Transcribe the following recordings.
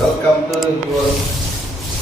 Welcome to your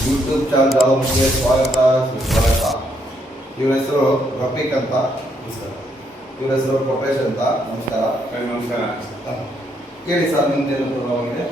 YouTube channel ಜಾಲಮುಖಿಗೆ ಸ್ವಾಗತ ಸುಸ್ವಾಗತ ಇವ್ರ ಹೆಸರು ರಫೀಕ್ ಅಂತ. ಇವ್ರ ಹೆಸರು ಪ್ರೊಫೇಶ್ ಅಂತ. ನಮಸ್ಕಾರ. ನಮಸ್ಕಾರ. ಹೇಳಿ ಸರ್ ನಿಮ್ದೇನು ಪ್ರಾಬ್ಲಮ್ ಇದೆ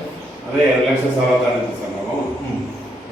ಅದೇ ಎರಡು ಲಕ್ಷ ಸಾಲ ತಗೊಂಡಿದ್ದೆ ಸರ್ ನಾವು.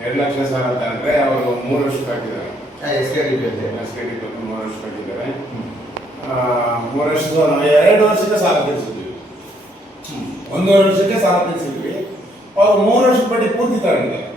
ಎರಡು ಲಕ್ಷ ಸಾಲ ತಗೊಂಡ್ರೆ ಅವರು ಮೂರು ವರ್ಷಕ್ಕೆ ಹಾಕಿದ್ದಾರೆ S K D P S K D ಮೂರು ವರ್ಷಕ್ಕೆ ಹಾಕಿದ್ದಾರೆ ಮೂರು ವರ್ಷದ ಎರಡು ವರ್ಷಕ್ಕೆ ಸಾಲ ತೀರಿಸಿದ್ವಿ. ಒಂದೂವರೆ ವರ್ಷಕ್ಕೆ ಸಾಲ ತೀರಿಸಿದ್ವಿ. ಅವ್ರು ಮೂರು ವರ್ಷದ ಬಡ್ಡಿ ಪೂರ್ತಿ ತಗೊಂಡಿದ್ದಾರೆ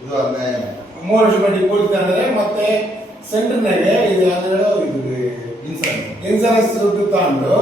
ಇದು ಅನ್ಯಾಯ ಮೂರು ವರ್ಷ ಬಡ್ಡಿ ಪೂರ್ತಿ ತಗೊಂಡ್ರೆ ಮತ್ತೆ ಸೆಂಟರ್ನಾಗೆ ಇದು ಯಾವ್ದು ಇದು ಇನ್ಸೂರೆನ್ಸ್ ಇನ್ಸೂರೆನ್ಸ್ ದುಡ್ಡು ತಗೊಂಡು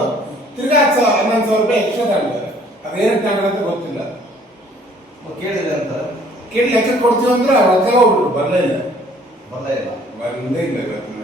ತಿರ್ಗಾ ಹತ್ತು ಸಾವಿರ ಹನ್ನೊಂದು ಸಾವಿರ ರೂಪಾಯಿ ಎಕ್ಸ್ಟ್ರಾ ತಗೊಂಡಿದ್ದಾರೆ. ಅದೇನು ತಗೊಂಡಂತ ಗೊತ್ತಿಲ್ಲ. ಕೇಳಿದೆ ಅಂತ. ಕೇಳಿ ಲೆಕ್ಕ ಕೊಡ್ತೀವಿ ಅಂದ್ರೆ ಅವ್ರ ಹತ್ರ ಹೋಗ್ಬಿಟ್ಟು ಬರಲೇ ಇಲ್ಲ. ಬರಲೇ ಇಲ್ಲ. ಬಂದೇ ಇಲ್ಲ ಇವತ್ತು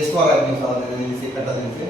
ಎಷ್ಟು ವಾರ ಆಯ್ತು ನೀವು ಸಾಲ ನಿಲ್ಲಿಸಿ ನಿಲ್ಲಿಸಿ?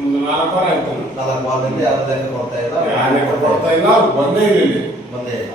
ಒಂದು ನಾಲ್ಕು ವಾರ ಆಯ್ತು. ನಾಲ್ಕು ವಾರದಲ್ಲಿ ಯಾರು ಲೆಕ್ಕ ಕೊಡ್ತಾ ಇಲ್ಲ? ಯಾರು ಲೆಕ್ಕ ಕೊಡ್ತಾ ಇಲ್ಲ? ಅವ್ರು ಬಂದೇ ಇಲ್ಲ ಇಲ್ಲಿ. ಬಂದೇ ಇಲ್ಲ.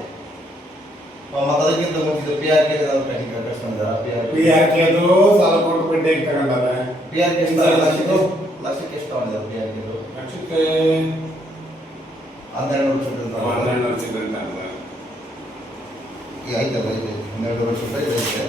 ಮತ್ತೆ ಅದಕ್ಕಿಂತ ಮುಂಚಿತ P R K P R P R K ಅದು ಸಾಲ ಕೊಟ್ಟು ಬಡ್ಡಿ ತಗೊಂಡಾರೆ. ಪಿ ಆರ್ ಕೆ ಲಕ್ಷಕ್ಕೆ ಲಕ್ಷಕ್ಕೆ ಎಷ್ಟು ತಗೊಂಡಿದ್ದಾರೆ ಪಿ ಆರ್ ಕೆ ಲಕ್ಷಕ್ಕೆ ಹನ್ನೆರಡು ವರ್ಷ ಹನ್ನೆರಡು. ಈಗ ಆಯ್ತಲ್ಲ ಇದೆ ಹನ್ನೆರಡು ವರ್ಷ ರೂಪಾಯಿ ಇದೈತೆ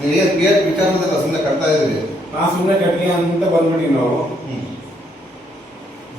ನೀವು ಏನು ಪಿ ಆರ್ ವಿಚಾರದಲ್ಲ ಸುಮ್ಮನೆ ಕಟ್ತಾ ಇದ್ದೀರಿ? ನಾ ಸುಮ್ಮನೆ ಕಟ್ಟಿ ಅಂತ ಬಂದ್ಬಿಡಿ ನಾವು.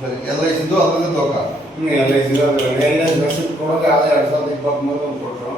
ಸರಿ ಎಲ್ ಐ ಸಿದ್ದು ಅದರಲ್ಲಿ ತೋಕ? L I C L I ವರ್ಷಕ್ಕೆ ಕೊಡೋಕೆ ಅದೇ ಎರಡು ಸಾವಿರದ ಇಪ್ಪತ್ತ್ಮೂರು ಒಂದು ಕೊಟ್ಟರು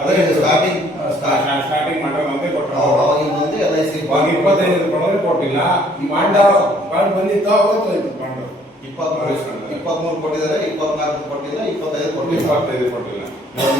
ಅದೇ ಸ್ಟಾರ್ಟಿಂಗ್ ಸ್ಟಾರ್ಟಿಂಗ್ ಸ್ಟಾರ್ಟಿಂಗ್ ಮಾಡೋದಂತೆ ಕೊಟ್ಟರು ಅವಾಗಿನ ಬಂದು ಎಲ್ ಐ ಸಿ ಇವಾಗ ಇಪ್ಪತ್ತೈದು ಕೊಡೋರು ಕೊಟ್ಟಿಲ್ಲ. ಬಾಂಡ್ ಬಾಂಡ್ ಬಂದಿತ್ತು ಅವತ್ತು ಆಯ್ತು ಬಾಂಡ್ ಇಪ್ಪತ್ಮೂರು ಇಪ್ಪತ್ಮೂರು ಕೊಟ್ಟಿದ್ದಾರೆ ಇಪ್ಪತ್ನಾಲ್ಕು ಕೊಟ್ಟಿಲ್ಲ ಇಪ್ಪತ್ತೈದು ಕೊಟ್ಟಿಲ್ಲ. ಇಪ್ಪತ್ತೈದು ಕೊಟ್ಟಿಲ್ಲ.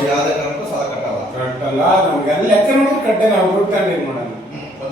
ಯಾವುದೇ ಕಾರಣಕ್ಕೂ ಸಾಲ ಕಟ್ಟಲ್ಲ. ಕಟ್ಟಲ್ಲ ಅಲ್ಲ ನಮ್ಗೆ ಎಲ್ಲ ಲೆಕ್ಕ ನೋಡಿದ್ರೆ ಕಟ್ಟೆ ನಾವು ತಗೊಂಡು ಮಾಡೋಣ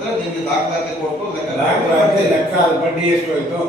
ಅಂದ್ರೆ ನಿಮ್ಗೆ ದಾಖಲಾತಿ ಕೊಟ್ಟು ಲೆಕ್ಕ ದಾಖಲೆ ಲೆಕ್ಕ ಬಡ್ಡಿ ಎಷ್ಟು ಹೋಯ್ತು?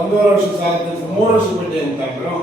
ಒಂದೂವರೆ ವರ್ಷ ಸಾಲ ಮೂರು ವರ್ಷ ಬಡ್ಡಿ ಅಂತ ಅಂದ್ರು.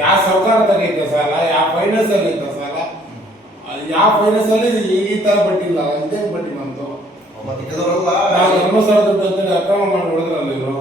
ಯಾವ ಸರ್ಕಾರ ತಗೈತೆ ಸಾಲ ಯಾವ ಫೈನಾನ್ಸ್ ಅಲ್ಲಿ ಐತೆ ಸಾಲ ಯಾವ ಫೈನಾನ್ಸ್ ಅಲ್ಲಿ ಈ ತರ ಬಡ್ಡಿ ಇಲ್ಲ ಇದೇ ಬಡ್ಡಿ ಬಂತು. ಮತ್ತೆ ಕೆಲವರೆಲ್ಲ ನಾವು ಧರ್ಮಸ್ಥಳ ದುಡ್ಡು ಅಂತೇಳಿ ಅಕ್ರಮ ಮಾಡಿ ಹೊಡೆದ್ರಲ್ಲ ಇವರು.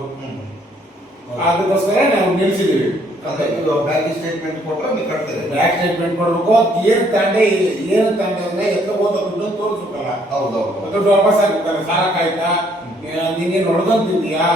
ಅದಕ್ಕೋಸ್ಕರ ನಾವು ನಿಲ್ಸಿದೀವಿ. ಅಂದ್ರೆ ನೀವು ಬ್ಯಾಂಕ್ ಸ್ಟೇಟ್ಮೆಂಟ್ ಕೊಟ್ಟರೆ ನೀವು ಕಟ್ತೀರಿ. ಬ್ಯಾಂಕ್ ಸ್ಟೇಟ್ಮೆಂಟ್ ಕೊಡಬೇಕು ಅದು ಏನು ತಂಡೆ ಏನು ತಂಡೆ ಅಂದ್ರೆ ಎತ್ತ ಹೋದ ದುಡ್ಡು ತೋರಿಸ್ಬೇಕಲ್ಲ. ಹೌದು ಹೌದು ದುಡ್ಡು ವಾಪಸ್ ಆಗ್ಬೇಕಲ್ಲ ಸಾಲ ಕಾಯ್ತಾ ನೀನೇನು ಹೊಡೆದಂತಿದ್ಯಾ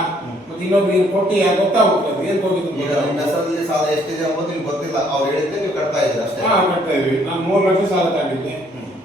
ಮತ್ತೆ ಇನ್ನೊಬ್ರು ಏನು ಕೊಟ್ಟಿಯಾ ಗೊತ್ತಾಗುತ್ತೆ ಏನ್ ಹೋಗಿದ್ದು ನಿಮ್ಮ ಹೆಸರಲ್ಲಿ ಸಾಲ ಎಷ್ಟಿದೆ ಅಂಬೋದು ನಿಮ್ಗೆ ಗೊತ್ತಿಲ್ಲ. ಅವ್ರು ಹೇಳಿದ್ದೆ ನೀವು ಕಟ್ತಾ ಇದ್ದೀರಿ ಅಷ್ಟೇ. ಹಾ ಕಟ್ತಾ ಇದ್ವಿ ನಾನು ಮೂರು ಲಕ್ಷ ಸಾಲ ತಗೊಂಡಿದ್ದೆ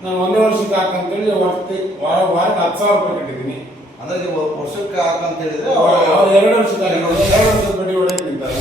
ನಾನು ಒಂದೇ ವರ್ಷಕ್ಕೆ ಹಾಕಂತೇಳಿ ವರ್ಷಕ್ಕೆ ವಾರ ವಾರಕ್ಕೆ ಹತ್ತು ಸಾವಿರ ರೂಪಾಯಿ ಕಟ್ಟಿದ್ದೀನಿ. ಅಂದ್ರೆ ನೀವು ವರ್ಷಕ್ಕೆ ಹಾಕಂತ ಹೇಳಿದ್ರೆ ಎರಡು ಹಾಕಿದ್ರು. ಎರಡು ವರ್ಷದ ಬಡ್ಡಿ ಹೊಡೆಯಕ್ಕೆ ನಿಂತಾರೆ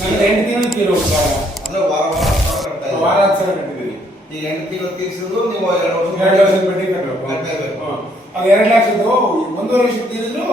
ನನ್ನ ಎಂಟು ತಿಂಗಳು ತೀರೋ ಸಾಲ ಅಂದ್ರೆ ವಾರ ವಾರ ಹತ್ತು ಸಾವಿರ ಕಟ್ತಾ ಇದ್ದೀರಿ. ವಾರ ಹತ್ತು ಸಾವಿರ ಕಟ್ಟಿದ್ದೀನಿ ಈಗ ಎಂಟು ತಿಂಗಳು ತೀರಿಸಿದ್ರು ನೀವು ಎರಡು ವರ್ಷ ಎರಡು ವರ್ಷದ ಬಡ್ಡಿ ಕಟ್ಟಬೇಕು ಕಟ್ಟಲೇಬೇಕು. ಹಾ. ಅದು ಎರಡು ಲಕ್ಷದ್ದು ಒಂದೂವರೆ ವರ್ಷ ತೀರಿದ್ರು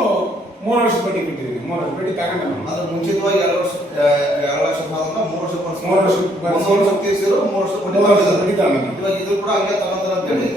ಮೂರು ವರ್ಷ ಬಡ್ಡಿ ಕಟ್ಟಿದ್ದೀವಿ ಮೂರು ವರ್ಷ ಬಡ್ಡಿ ತಗೊಂಡ ನಾನು ಅದ್ರ ಮುಂಚಿತವಾಗಿ ಎರಡು ವರ್ಷ ಆ, ಎರಡು ಲಕ್ಷ ಮೂರು ವರ್ಷ ಬರ್ಸಿ ಮೂರು ವರ್ಷ ಬರ್ಸಿ. ಒಂದು ವರ್ಷ ತೀರಿಸಿದ್ರು ಮೂರು ವರ್ಷ ಬಡ್ಡಿ ಮೂರು ವರ್ಷ ತಗೊಂಡಿದ್ದಾರೆ. ಬಡ್ಡಿ ತಗೊಂಡೆ. ಇವಾಗ ಇದು ಕೂಡ ಹಂಗೆ ತಗೊಂಡ್ರ ಅಂತ ಹೇಳಿ.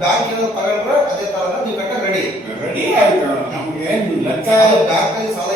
ಬ್ಯಾಂಕ್ ಏನೋ ತಗೊಂಡ್ರೆ ಅದೇ ತರ ನೀವು ಕಟ್ಟ ರೆಡಿ ರೆಡಿ ಆಯ್ತು ನಮ್ಗೆ ಏನು ಲೆಕ್ಕ ಬ್ಯಾಂಕ್ ಅಲ್ಲಿ ಸಾಲ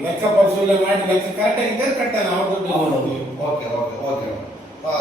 ಲೆಕ್ಕ ಪರಿಶೀಲನೆ ಮಾಡಿ ಲೆಕ್ಕ ಕರೆಕ್ಟ್ ಆಗಿದೆ ಕರೆಕ್ಟ್ ನಾವು ದುಡ್ಡು ಓಕೆ ಓಕೆ ಓಕೆ.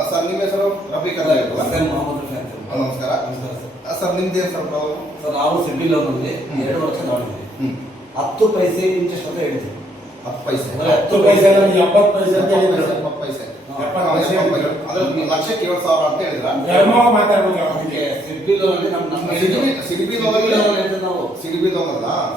ಸರ್ ನಿಮ್ಮ ಹೆಸರು? ರಫೀಕ್ ಅಂತ? ಹಸನ್ ಮೊಹಮ್ಮದ್ ರಫಿ ಅಂತ. ನಮಸ್ಕಾರ. ನಮಸ್ಕಾರ ಸರ್. ಆ, ಸರ್ ನಿಮ್ದು ಏನು ಸರ್ ಪ್ರಾಬ್ಲಮ್ ಸರ್ ನಾವು ಸಿಬಿಲ್ ಲೋನಲ್ಲಿ ಎರಡು ವರ್ಷ ಮಾಡಿದ್ವಿ ಹ್ಮ್. ಹತ್ತು ಪೈಸೆ ಇಂಟ್ರೆಸ್ಟ್ ಅಂತ ಹೇಳಿದ್ವಿ ಹತ್ತು ಪೈಸೆ. ಹತ್ತು ಪೈಸೆ ನಮ್ಗೆ ಎಪ್ಪತ್ತು ಪೈಸೆ ಅಂತ ಹೇಳಿದ್ರು. ಎಪ್ಪತ್ತು ಪೈಸೆ. ಎಪ್ಪತ್ತು ಪೈಸೆ ನೀವು ಲಕ್ಷಕ್ಕೆ ಏಳು ಸಾವಿರ ಅಂತ ಹೇಳಿದ್ರ? ಧರ್ಮ ಮಾತಾಡ್ಬೇಕು ಅದಕ್ಕೆ ಸಿಬಿಲ್ ಲೋನಲ್ಲಿ ನಮ್ಮ ನಮ್ಮ ಸಿಡಿಬಿ ಸಿಡಿಬಿ ಲೋನಲ್ಲಿ ಹೇಳಿದ್ರು ನಾವು. ಸಿಡಿಬಿ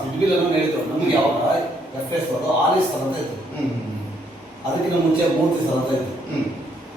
ಸಿಬಿಲ್ ಲೋನ್ ಹೇಳಿದ್ರು. ನಮ್ಗೆ ಯಾವಾಗ ಬರೋದು ಆರು ಸಲ ಅಂತ ಇತ್ತು. ಅದಕ್ಕಿಂತ ಮುಂಚೆ ಮೂರ್ತಿ ಸರ್ ಅಂತ ಇತ್ತು.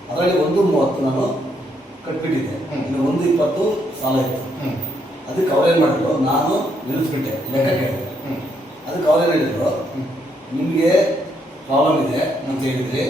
ಅದರಲ್ಲಿ ಒಂದು ಮೂವತ್ತು ನಾನು ಕಟ್ಬಿಟ್ಟಿದ್ದೆ. ಇನ್ನು ಒಂದು ಇಪ್ಪತ್ತು ಸಾಲ ಇತ್ತು. ಅದಕ್ಕೆ ಅವರೇನು ಮಾಡಿದ್ರು? ನಾನು ನಿಲ್ಲಿಸ್ಬಿಟ್ಟೆ ಲೆಕ್ಕ ಕೇಳಿದೆ ಅದಕ್ಕೆ ಅವರೇನು ಹೇಳಿದ್ರು. ನಿಮಗೆ ಪ್ರಾಬ್ಲಮ್ ಇದೆ ಅಂತ ಹೇಳಿದ್ರಿ.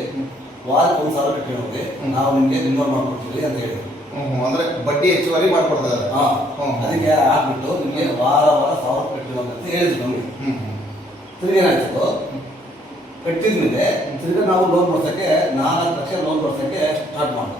ವಾರಕ್ಕೆ ಒಂದು ಸಾವಿರ ಕಟ್ಟಿ ಹೋಗಿ ನಾವು ನಿಮಗೆ ರಿನ್ಯೂವಲ್ ಮಾಡ್ಕೊಡ್ತೀವಿ ಅಂತ ಹೇಳಿದ್ರು. ಅಂದ್ರೆ ಬಡ್ಡಿ ಹೆಚ್ಚುವರಿ ಮಾಡ್ಕೊಡ್ತಾರೆ. ಅದಕ್ಕೆ ಹಾಕ್ಬಿಟ್ಟು ನಿಮಗೆ ವಾರ ವಾರ ಸಾವಿರ ಕಟ್ಟಿ ಅಂತ ಹೇಳಿದ್ರು ನಮಗೆ. ತಿರ್ಗಿ ಕಟ್ಟಿದ ಮೇಲೆ ತಿರ್ಗಿ ನಾವು ಲೋನ್ ಬರ್ಸೋಕ್ಕೆ ನಾಲ್ಕು ಲಕ್ಷ ಲೋನ್ ಬರ್ಸೋಕ್ಕೆ ಸ್ಟಾರ್ಟ್ ಮಾಡಿದ್ರು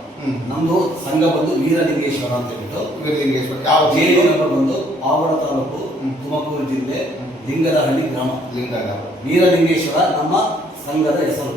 ನಮ್ಮದು ನಮ್ದು ಸಂಘ ಬಂದು ವೀರಲಿಂಗೇಶ್ವರ ಅಂತ ಹೇಳ್ಬಿಟ್ಟು ವೀರಲಿಂಗೇಶ್ವರ ಯಾವ ಜೆ ನಂಬರ್ ಬಂದು ಆವರ ತಾಲೂಕು ತುಮಕೂರು ಜಿಲ್ಲೆ. ಲಿಂಗದಹಳ್ಳಿ ಗ್ರಾಮ. ಲಿಂಗ ವೀರಲಿಂಗೇಶ್ವರ ನಮ್ಮ ಸಂಘದ ಹೆಸರು.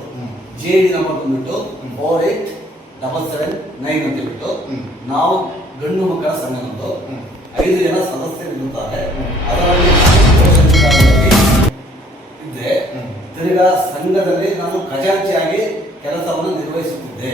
ಜೆ ಡಿ ನಂಬರ್ ಬಂದ್ಬಿಟ್ಟು four eight double seven nine ಅಂತ ಹೇಳ್ಬಿಟ್ಟು ನಾವು ಗಂಡು ಮಕ್ಕಳ ಸಂಘ ನಮ್ಮದು. ಐದು ಜನ ಸದಸ್ಯರಿರುತ್ತಾರೆ ಹ್ಮ್. ಸಂಘದಲ್ಲಿ ನಾನು ಖಜಾಂಚಿಯಾಗಿ ಕೆಲಸವನ್ನು ನಿರ್ವಹಿಸುತ್ತಿದ್ದೆ.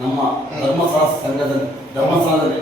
ನಮ್ಮ ಧರ್ಮಸಾಸ ಸಂಘದಲ್ಲಿ. ಧರ್ಮಸ್ಥಳದಲ್ಲಿ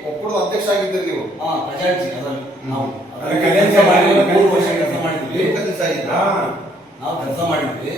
ಒಕ್ಕೂಟದ ಅಧ್ಯಕ್ಷ ಆಗಿದ್ದೆ ನೀವು. ಹಾ ಖಜಾಂಚಿ ಅದರಲ್ಲಿ. ನಾವು. ಮೂರು ವರ್ಷ ಕೆಲಸ ಮಾಡಿದ್ವಿ. ನೀವು ಕೆಲಸ ಮಾಡಿದ್ವಿ.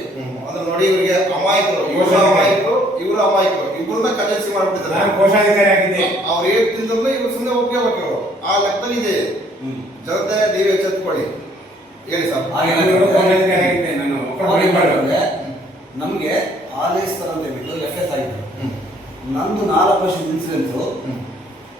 ನೋಡಿ ಇವರಿಗೆ ಅಮಾಯಕರು. ಇವರು ಅಮಾಯಕರು ಇವರು ಅಮಾಯಕರು. ಇಬ್ಬರನ್ನ ಕನ್ವಿನ್ಸ್ ಮಾಡ್ಬಿಟ್ಟಿದ್ದಾರೆ. ನಾನು ಕೋಶಾಧಿಕಾರಿ ಆಗಿದ್ದೆ. ಅವ್ರು ಏನ್ ತಿಂದ್ರು ಇವ್ರು ಸುಮ್ಮನೆ ಒಪ್ಕೋಬೇಕು. ಆ ಲೆಕ್ಕದಲ್ಲಿ ಇದೆ. ಹ್ಮ್. ಜನತೆ ನೀವು ಎಚ್ಚೆತ್ಕೊಳ್ಳಿ ಹೇಳಿ ಸರ್. ನಮ್ಗೆ ಆಲೇಸ್ತರ ಅಂತ ಹೇಳ್ಬಿಟ್ಟು ಎಫ್ ಎಸ್ ಆಗಿತ್ತು. ನಂದು ನಾಲ್ಕು ವರ್ಷದ ಇನ್ಸಿಡೆಂಟ್.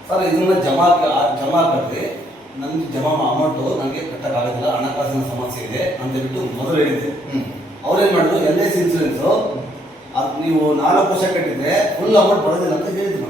ಸರ್ ಇದನ್ನ ಜಮಾ ಜಮಾ ಕಟ್ಟಿ ನಂದು ಜಮಾ ಅಮೌಂಟು ನನಗೆ ಕಟ್ಟಕ್ಕಾಗೋದಿಲ್ಲ ಹಣಕಾಸಿನ ಸಮಸ್ಯೆ ಇದೆ ಅಂತ ಹೇಳ್ಬಿಟ್ಟು ಮೊದಲು ಹೇಳಿದ್ದೆ. ಅವ್ರೇನು ಮಾಡಿದ್ರು? ಎಲ್ ಐ ಸಿ ಇನ್ಸೂರೆನ್ಸು ಅದು ನೀವು ನಾಲ್ಕು ವರ್ಷ ಕಟ್ಟಿದ್ರೆ ಫುಲ್ ಅಮೌಂಟ್ ಬರೋದಿಲ್ಲ ಅಂತ ಹೇಳಿದ್ರು.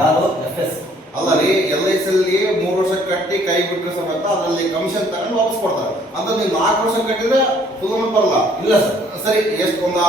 ಯಾರು? ಎಫ್ ಎಸ್ ಅಲ್ಲ ರೀ ಎಲ್ ಐ ಅಲ್ಲಿ ಮೂರು ವರ್ಷ ಕಟ್ಟಿ ಕೈ ಬಿಟ್ಟರೆ ಸಮೇತ ಅದರಲ್ಲಿ ಕಮಿಷನ್ ತಗೊಂಡು ವಾಪಸ್ ಕೊಡ್ತಾರೆ. ಅಂತ ನೀವು ನಾಲ್ಕು ವರ್ಷ ಕಟ್ಟಿದ್ರೆ ಅಮೌಂಟ್ ಬರಲ್ಲ. ಇಲ್ಲ ಸರ್. ಸರಿ ಎಷ್ಟು ಒಂದು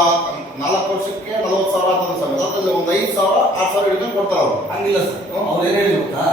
ನಾಲ್ಕು ವರ್ಷಕ್ಕೆ ನಲವತ್ತು ಸಾವಿರ ಅಂತ ಸಮೇತ ಅದರಲ್ಲಿ ಒಂದು ಐದು ಸಾವಿರ ಆರು ಸಾವಿರ ಹಿಡ್ಕೊಂಡು ಕೊಡ್ತಾರೆ ಅವರು. ಹಂಗಿಲ್ಲ ಸರ್. ಅವ್ರು ಏನು ಹೇಳಿದ್ರು ಗೊತ್ತಾ?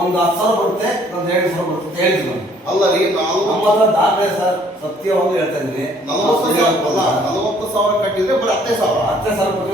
ಒಂದು ಹತ್ತು ಸಾವಿರ ಬರುತ್ತೆ ಒಂದು ಎರಡು ಸಾವಿರ ಬರುತ್ತೆ ಹೇಳಿದ್ರು ನಮ್ಗೆ. ಅಲ್ಲ ರೀ ನಮ್ಮ ಹತ್ರ ದಾಖಲೆ ಸರ್ ಸತ್ಯವಾಗಿ ಹೇಳ್ತಾ ಇದ್ದೀನಿ. ನಲವತ್ತು ಸಾವಿರ ಅಲ್ಲ ನಲವತ್ತು ಸಾವಿರ ಕಟ್ಟಿದ್ರೆ ಬರೀ ಹತ್ತೇ ಸಾವಿರ. ಹತ್ತೇ ಸಾವಿರ ಕೊಟ್ಟು?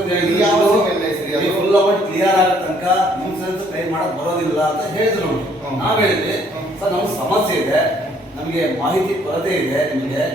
ಫುಲ್ ಅಮೌಂಟ್ ಕ್ಲಿಯರ್ ಆಗೋ ತನಕ ಇನ್ಸೂರೆನ್ಸ್ ಕ್ಲೈಮ್ ಮಾಡಕ್ ಬರೋದಿಲ್ಲ ಅಂತ ಹೇಳಿದ್ರು ಹ್ಮ್. ಹೇಳಿದ್ವಿ ಸರ್ ನಮ್ಗೆ ಸಮಸ್ಯೆ ಇದೆ. ನಮಗೆ ಮಾಹಿತಿ ಕೊರತೆ ಇದೆ ನಿಮಗೆ.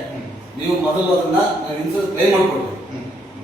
ನೀವು ಮೊದಲು ಅದನ್ನ ನಾನು ಇನ್ಸೂರೆನ್ಸ್ ಕ್ಲೈಮ್ ಮಾಡ್ಕೊಡ್ರಿ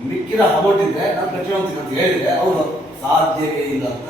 ಮಿಕ್ಕಿದ ಮಿಕ್ಕಿರೋ ಅಮೌಂಟ್ ಇದ್ರೆ ನಾನು ಕಟ್ಟಿರೋಂತೀನಿ ಅಂತ ಹೇಳಿದ್ರೆ ಅವರು ಸಾಧ್ಯವೇ ಇಲ್ಲ ಅಂತ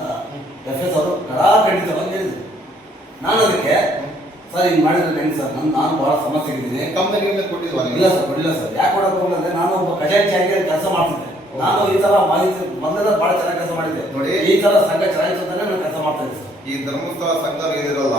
ಎಫ್ ಎಸ್ ಅವರು ಕಡಾಖಂಡಿತವಾಗಿ ಹೇಳಿದ್ರು. ನಾನು ಅದಕ್ಕೆ ಸರ್ ಹಿಂಗ್ ಮಾಡಿದ್ರೆ ಹೆಂಗ್ ಸರ್? ನಾನು ನಾನು ಬಹಳ ಸಮಸ್ಯೆ ಇದ್ದೀನಿ ಕಂಪನಿ ಕೊಟ್ಟಿದ್ವಾ ಇಲ್ಲ ಸರ್ ಕೊಡಿಲ್ಲ ಸರ್. ಯಾಕೆ ಕೊಡೋದು ಹೋಗಲ್ಲ? ಅಂದ್ರೆ ನಾನು ಒಬ್ಬ ಕಜಾಚಿಯಾಗಿ ಕೆಲಸ ಮಾಡ್ತಿದ್ದೆ. ನಾನು ಈ ತರ ಮಾಹಿತಿ ಮೊದಲೆಲ್ಲ ಬಹಳ ಚೆನ್ನಾಗಿ ಕೆಲಸ ಮಾಡಿದ್ದೆ. ನೋಡಿ. ಈ ತರ ಸಂಘ ಚೆನ್ನಾಗಿರ್ತದೆ ನಾನು ಕೆಲಸ ಮಾಡ್ತಾ ಇದ್ದೆ ಸರ್. ಈ ಧರ್ಮಸ್ಥಳ ಸಂಘ ಏನಿರಲ್ಲ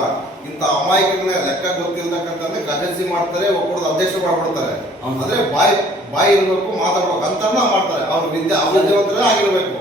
ಇಂಥ ಅಮಾಯಕರನ್ನ ಲೆಕ್ಕ ಗೊತ್ತಿಲ್ತಕ್ಕಂಥದ್ದೇ ಕಜೆನ್ಸಿ ಮಾಡ್ತಾರೆ ಒಬ್ಬರು ಅಧ್ಯಕ್ಷ ಮಾಡ್ಬಿಡ್ತಾರೆ. ಅಂದ್ರೆ ಬಾಯಿ ಬಾಯಿ ಇರಬೇಕು ಮಾತಾಡ್ಬೇಕು ಅಂತ ಮಾಡ್ತಾರೆ. ಅವ್ರ ವಿದ್ಯೆ ಅವಿದ್ಯಾವಂತರೇ ಆಗಿರ್ಬೇಕು.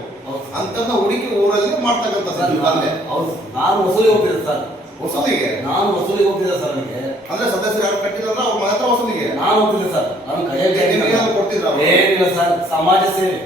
ಅಂತ ಹುಡುಕಿ ಊರಲ್ಲಿ ಮಾಡ್ತಕ್ಕಂಥ ಸರ್ ನಾನು- ಹೌದು. ಸರ್. ನಾನು ವಸೂಲಿ ಹೋಗ್ತಿದ್ದೆ ಸರ್. ವಸೂಲಿಗೆ. ನಾನು ವಸೂಲಿಗೆ ಹೋಗ್ತಿದ್ದೆ ಸರ್ ನನಗೆ ಅಂದ್ರೆ ಸದಸ್ಯರು ಯಾರು ಕಟ್ಟಿಲ್ಲ ಅಂದ್ರೆ ಅವ್ರ ಮಾತ್ರ ವಸೂಲಿಗೆ? ನಾನು ಹೋಗ್ತಿದ್ದೆ ಸರ್. ನಾನು ಕೈಯಲ್ಲಿ ನಿಮ್ಗೆ ಕೊಡ್ತಿದ್ರಾ? ಏನಿಲ್ಲ ಸರ್. ಸಮಾಜ ಸೇವೆ.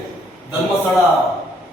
ಧರ್ಮಸ್ಥಳ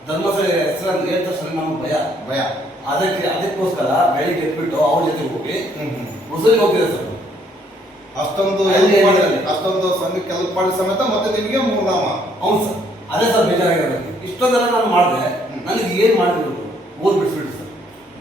ಧರ್ಮಸ್ಥಳ ಹೆಸರನ್ನು ಹೇಳಿದ ಸರ್ ನಮ್ಗೆ ಭಯ. ಭಯ. ಅದಕ್ಕೆ ಅದಕ್ಕೋಸ್ಕರ ಬೆಳಿಗ್ಗೆ ಎದ್ಬಿಟ್ಟು ಅವ್ರ ಜೊತೆ ಹೋಗಿ ವಸೂಲಿಗೆ ಹೋಗ್ತಿದ್ದೆ ಸರ್. ಅಷ್ಟೊಂದು ಅಷ್ಟೊಂದು ಸಂಘಕ್ಕೆ ಕೆಲಸ ಮಾಡಿದ ಸಮೇತ ಮತ್ತೆ ನಿಮಗೆ ಮೂರು ನಾಮ. ಹೌದು ಸರ್. ಅದೇ ಸರ್ ಬೇಜಾರಾಗಿರೋದು ಇಷ್ಟೊಂದೆಲ್ಲ ನಾನು ಮಾಡಿದೆ. ನನಗೆ ಏನು ಮಾಡಿದ್ರು ಊರು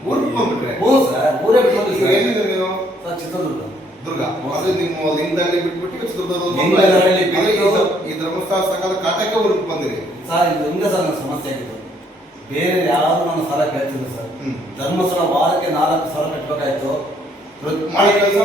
ಬಿಡಿಸ್ಬಿಟ್ಟು ಸರ್ ಊರ್ ಹ್ಞೂ ಸರ್ ಊರೇ ಬಿಟ್ಟು ಈಗ ಎಲ್ಲಿದ್ದೀರಿ ನೀವು? ಸರ್ ಚಿತ್ರದುರ್ಗ. ದುರ್ಗ. ಅದು ನಿಮ್ಮ ಲಿಂಗದಲ್ಲಿ ಬಿಟ್ಬಿಟ್ಟು ಚಿತ್ರದುರ್ಗದಲ್ಲಿ ಲಿಂಗದಲ್ಲಿ ಈ ಬಿಟ್ಟು- ಧ- ಈ ಧರ್ಮಸ್ಥಳ ಸಂಘದ ಕಾಟಕ್ಕೆ ಊರಿಗೆ ಬಂದಿರಿ. ಸರ್ ಇದು ಹಿಂಗೆ ಸರ್ ನನ್ನ ಸಮಸ್ಯೆ ಆಗಿದ್ದು ಬೇರೆ ಯಾರು ನಾನು ಸಾಲ ಕೇಳ್ತಿಲ್ಲ ಸರ್. ಹ್ಮ್. ಧರ್ಮಸ್ಥಳ ವಾರಕ್ಕೆ ನಾಲ್ಕು ಸಾವಿರ ಕಟ್ಟಬೇಕಾಯ್ತು ಮಾಡಿ ಕೆಲಸ?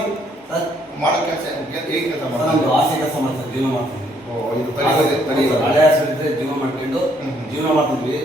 ಸರ್. ಮಾಡೋ ಕೆಲಸ ಹೇಗೆ ಕೆಲಸ ಸರ್, ಮಾಡ್ತಾರೆ? ನಮ್ದು ಆಸೆ ಕೆಲಸ ಮಾಡ್ತಾರೆ ಜೀವನ ಮಾಡ್ತೀವಿ. ಓ ಇದು ತಡೆಯೋದೆ, ತಡೆಯೋದೆ. ಹಳೆ ಆಸೆ ಇದ್ರೆ ಜೀವನ ಮಾಡ್ಕೊಂಡು ಹ್ಮ್. ಜೀವನ ಮಾಡ್ತಿದ್ವಿ.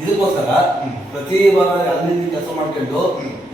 ಇದಕ್ಕೋಸ್ಕರ. ಪ್ರತಿ ವಾರ ಅಲ್ಲಿಂದ ಕೆಲಸ ಮಾಡ್ಕೊಂಡು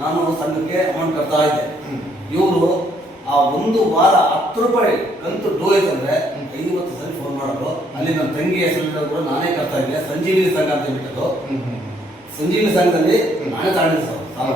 ನಾನು ಸಂಘಕ್ಕೆ ಅಮೌಂಟ್ ಕಟ್ತಾ ಇದ್ದೆ. ಇವರು ಆ ಒಂದು ವಾರ ಹತ್ತು ರೂಪಾಯಿ ಕಂತು ಡೋ ಹ್ಮ್. ಐವತ್ತು ಸಲ ಫೋನ್ ಮಾಡೋದು ಅಲ್ಲಿ ನನ್ನ ತಂಗಿ ಹೆಸರಿನ ಕೂಡ ನಾನೇ ಕಟ್ತಾ ಇದ್ದೆ. ಸಂಜೀವಿನಿ ಸಂಘ ಅಂತ ಹ್ಮ್. ಸಂಜೀವಿನಿ ಸಂಘದಲ್ಲಿ ನಾನೇ ತಗೊಂಡಿದ್ದೆ ಸರ್ ಸಾಲ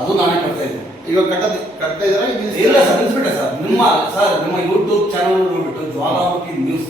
ಅದು ನಾನೇ ಕಟ್ತಾ ಇದ್ದೆ. ಇವಾಗ ಕಟ್ಟದ ಕಟ್ತಾ ಇದ್ರೆ ಇಲ್ಲ ಸರ್ ನಿಲ್ಸ್ಬಿಟ್ಟೆ ಸರ್ ನಿಮ್ಮ ಸರ್ ನಿಮ್ಮ ಯೂಟ್ಯೂಬ್ ಚಾನಲ್ ನೋಡ್ಬಿಟ್ಟು ಜ್ವಾಲಾಮುಖಿ ನ್ಯೂಸ್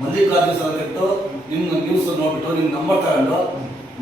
ಮಲ್ಲಿಕಾರ್ಜುನ್ ಸರ್ ಅಂತ ನಿಮ್ಮ ನ್ಯೂಸ್ ನೋಡ್ಬಿಟ್ಟು ನಿಮ್ಮ ನಂಬರ್ ತಗೊಂಡು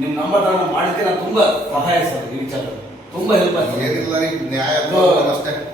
ನಿಮ್ಮ ನಂಬರ್ ತಗೊಂಡು ಮಾಡಿದ್ರೆ ನಾನು ತುಂಬಾ ಸಹಾಯ ಸರ್ ಈ ವಿಚಾರ ತುಂಬಾ ಹೆಲ್ಪ್ ಆಯ್ತು. ನ್ಯಾಯ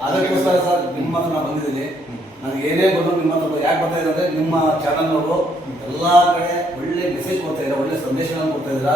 ಅದಕ್ಕೋಸ್ಕರ ಸರ್ ನಿಮ್ಮ ಹತ್ರ ನಾನು ಬಂದಿದ್ದೀನಿ. ನನಗೆ ಏನೇ ಬಂದ್ರು ನಿಮ್ಮ ಹತ್ರ ಯಾಕೆ ಬರ್ತಾ ಇದೆ ಅಂದ್ರೆ ನಿಮ್ಮ ಚಾನಲ್ ಅವರು ಎಲ್ಲಾ ಕಡೆ ಒಳ್ಳೆ ಮೆಸೇಜ್ ಕೊಡ್ತಾ ಇದ್ದೀರಾ ಒಳ್ಳೆ ಸಂದೇಶಗಳನ್ನು ಕೊಡ್ತಾ ಇದ್ದೀರಾ.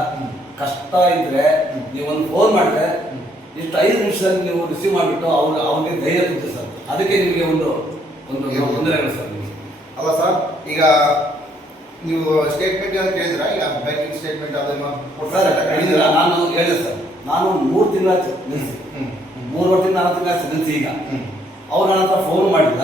ಕಷ್ಟ ಇದ್ರೆ ನೀವು ಒಂದು ಫೋನ್ ಮಾಡಿದ್ರೆ ಇಷ್ಟು ಐದು ನಿಮಿಷದಲ್ಲಿ ನೀವು ರಿಸೀವ್ ಮಾಡಿಬಿಟ್ಟು ಅವ್ರ ಅವ್ರಿಗೆ ಧೈರ್ಯ ಕೊಡ್ತೀವಿ ಸರ್. ಅದಕ್ಕೆ ನಿಮಗೆ ಒಂದು ಒಂದು ತೊಂದರೆ ತೊಂದರೆಗಳು ಸರ್. ಅಲ್ಲ ಸರ್ ಈಗ ನೀವು ಸ್ಟೇಟ್ಮೆಂಟ್ ಅಂತ ಕೇಳಿದ್ರ? ಇಲ್ಲ ಬ್ಯಾಂಕಿಂಗ್ ಸ್ಟೇಟ್ಮೆಂಟ್ ಅದನ್ನ ಸರ್ ಹೇಳಿದಿಲ್ಲ ನಾನು ಹೇಳಿದೆ ಸರ್. ನಾನು ಮೂರು ತಿಂಗಳ ನಿಲ್ಲಿಸಿ ಮೂರುವರೆ ತಿಂಗಳ ನಾಲ್ಕು ತಿಂಗಳ ನಿಲ್ಲಿಸಿ ಈಗ. ಅವ್ರು ನನ್ನ ಹತ್ರ ಫೋನ್ ಮಾಡಿಲ್ಲ.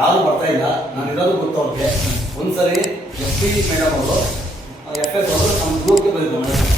ಯಾರು ಬರ್ತಾ ಇಲ್ಲ. ನಾನು ಇರೋದು ಗೊತ್ತು ಅವ್ರಿಗೆ ಒಂದ್ಸರಿ ಎಸ್ ಪಿ ಮೇಡಮ್ ಅವರು ಎಫ್ ಎಸ್ ಅವರು ನಮ್ಮ ಗ್ರೂಪ್ಗೆ ಬಂದಿದ್ರು ಮೇಡಮ್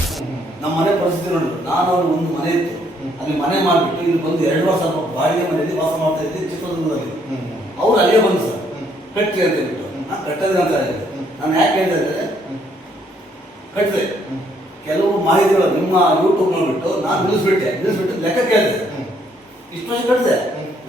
ನಮ್ಮ ಮನೆ ಪರಿಸ್ಥಿತಿ ನೋಡಿದ್ರು ನಾನು ಅವ್ರು ಒಂದು ಮನೆ ಇತ್ತು. ಅಲ್ಲಿ ಮನೆ ಮಾಡಿಬಿಟ್ಟು ಇಲ್ಲಿ ಬಂದು ಎರಡು ವರ್ಷ ಬಾಡಿಗೆ ಮನೆಯಲ್ಲಿ ವಾಸ ಮಾಡ್ತಾ ಇದ್ದೆ ಚಿತ್ರದುರ್ಗದಲ್ಲಿ. ಅವ್ರು ಅಲ್ಲೇ ಬಂದು ಸರ್. ಕಟ್ಟಿ ಅಂತ ಹೇಳ್ಬಿಟ್ಟು. ನಾನು ಕಟ್ಟೋದಿಲ್ಲ ಅಂತ ಹೇಳಿದೆ ಹ್ಮ್. ನಾನು ಯಾಕೆ ಹೇಳಿದ್ರೆ. ಕಟ್ಟಿದೆ. ಕೆಲವು ಮಾಹಿತಿಗಳು ನಿಮ್ಮ ಯೂಟ್ಯೂಬ್ ನೋಡ್ಬಿಟ್ಟು ನಾನು ನಿಲ್ಲಿಸ್ಬಿಟ್ಟೆ ನಿಲ್ಲಿಸ್ಬಿಟ್ಟು ಲೆಕ್ಕ ಕೇಳಿದೆ. ಇಷ್ಟು ವರ್ಷ ಕಟ್ಟಿದೆ.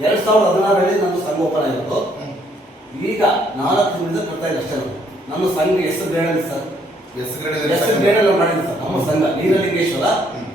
ಎರಡ್ ಸಾವಿರದ ಹದಿನಾರರಲ್ಲಿ ನಂದು ಸಂಘ ಓಪನ್ ಆಗಿರೋದು ಈಗ ನಾಲ್ಕು ತಿಂಗಳಿಂದ ಕಟ್ತಾ ಇದೆ ಅಷ್ಟೇ ನಮ್ಮ ನನ್ನ ಸಂಘ S grade sir S grade S grade ಎಲ್ಲ ಮಾಡಿದೆ ಸರ್ ನಮ್ಮ ಸಂಘ ನೀರಲಿಂಗೇಶ್ವರ.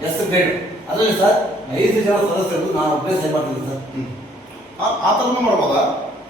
ಎಸ್ ಗ್ರೇಡ್ ಅದರಲ್ಲಿ ಸರ್ ಐದು ಜನ ಸದಸ್ಯರು ನಾನು ಒಬ್ಬನೇ ಸಹಿ ಮಾಡ್ತೀನಿ ಸರ್ ಆತರ ಆ- ಥರನೂ ಮಾಡ್ಬೋದಾ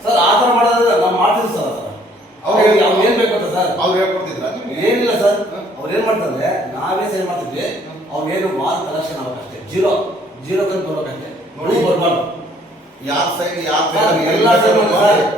ಸರ್ ಆ ಥರ ಮಾಡೋದ್ರೆ ನಾವು ಮಾಡ್ತೀವಿ ಸರ್ ಅವ್ರು ಹೇಳಿ ಅವ್ರು ಬೇಕು ಅಂತ ಸರ್? ಅವ್ರು ಹೇಳ್ಕೊಡ್ತಿದ್ರ ಏನಿಲ್ಲ ಸರ್. ಅವ್ರು ಏನ್ ಮಾಡ್ತಾರೆ ನಾವೇ ಸಹಿ ಮಾಡ್ತಿದ್ವಿ. ಅವ್ರೇನು ಮಾಲ್ ಕಲೆಕ್ಷನ್ ಆಗ್ಬೇಕಷ್ಟೇ. ಜೀರೋ ಜೀರೋ ತಂದು ಬರ್ಬೇಕಷ್ಟೇ ನೋಡಿ. ಬರ್ಬಾರ್ದು. ಸೈನ್ ಯಾರ ಸರ್, ಎಲ್ಲ. ಎಲ್ಲ.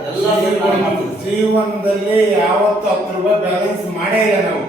ಜೀವನದಲ್ಲಿ ಯಾವತ್ತು ಹತ್ತು ರೂಪಾಯಿ ಬ್ಯಾಲೆನ್ಸ್ ಮಾಡೇ ಇಲ್ಲ ನಾವು.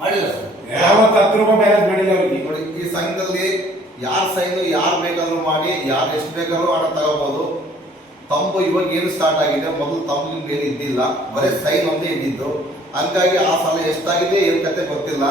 ಮಾಡಿಲ್ಲ ಸರ್. ಯಾವತ್ತು ಹತ್ತು ರೂಪಾಯಿ ಬ್ಯಾಲೆನ್ಸ್ ಮಾಡಿಲ್ಲ ಅವ್ರಿಗೆ. ನೋಡಿ ಈ ಸಂಘದಲ್ಲಿ ಯಾರ ಸೈನು ಯಾರು ಬೇಕಾದ್ರೂ ಮಾಡಿ ಯಾರು ಎಷ್ಟು ಬೇಕಾದ್ರೂ ಹಣ ತಗೋಬಹುದು ತಂಬು ಇವಾಗ ಏನು ಸ್ಟಾರ್ಟ್ ಆಗಿದೆ? ಮೊದಲು ತಂಬು ಏನು ಇದ್ದಿಲ್ಲ. ಬರೀ ಸೈನ್ ಒಂದೇ ಇದ್ದಿದ್ದು. ಹಂಗಾಗಿ ಆ ಸಲ ಎಷ್ಟಾಗಿದೆ, ಏನು ಕತೆ ಗೊತ್ತಿಲ್ಲ.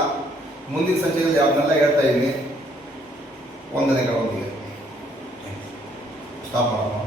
ಮುಂದಿನ ಸಂಚಿಕೆಯಲ್ಲಿ ಯಾವ್ದನ್ನೆಲ್ಲ ಹೇಳ್ತಾ ಇದ್ದೀನಿ. ವಂದನೆಗಳೊಂದಿಗೆ ಸ್ಟಾಪ್ ಮಾಡೋಣ.